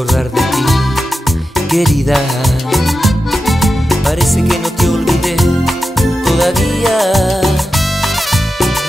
recordar de ti, querida. Parece que no te olvidé todavía.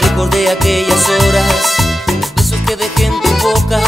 Recordé aquellas horas, besos que dejé en tu boca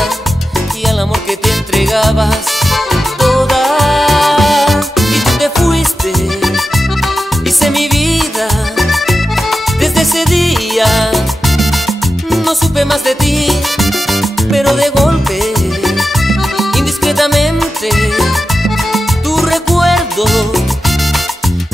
y al amor que te entregabas toda. Y tú te fuiste, hice mi vida desde ese día. No supe más de ti,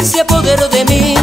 se apoderó de mí.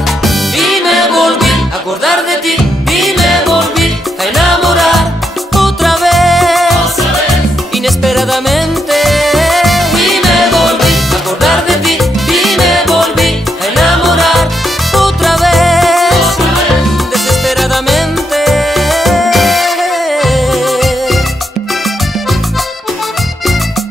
Y me volví a acordar de ti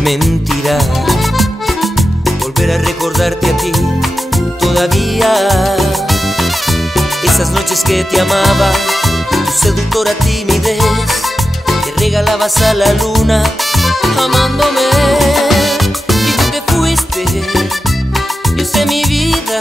mentira volver a recordarte a ti todavía. Esas noches que te amaba, tu seductora timidez, te regalabas a la luna amándome y tú te fuiste. Yo sé mi vida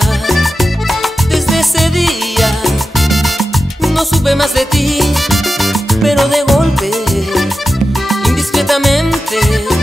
desde ese día, no supe más de ti, pero de golpe indiscretamente faces